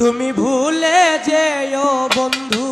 তুমি ভুলে যেও বন্ধু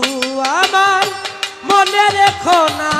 আমার, মনে রেখো না।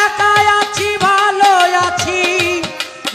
একা আছি ভালো আছি,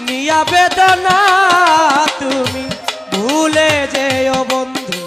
নিয়া বেদনা তুমি ভুলে যেও বন্ধু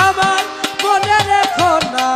আমার, মনে রেখো না।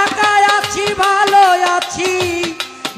একা আছি ভালো আছি,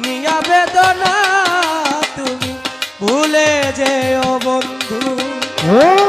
নিয়া বেদনা তুমি ভুলে যেও বন্ধু Whoa!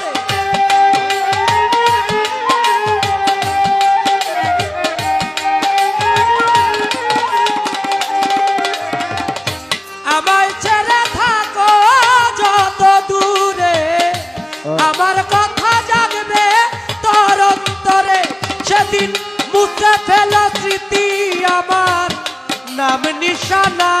Shana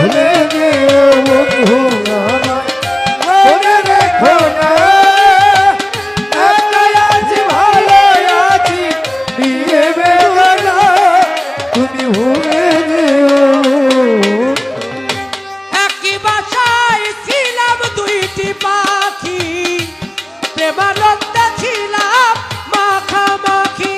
ભલે દેવ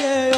যে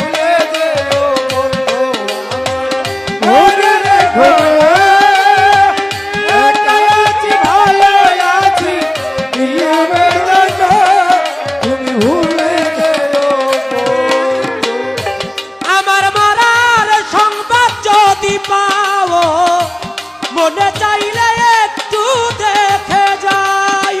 চাইলে একটু দেখে যায়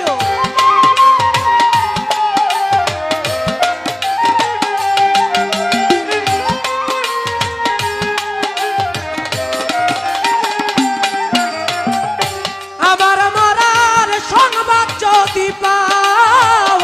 আবার মরার সংবাদ যদি পাও,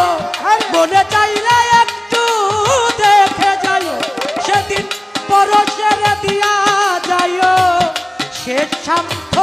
মনে চাইলে একটু দেখে যায় সেদিন পরশের দিয়া যায় শেষ সামর্থ্য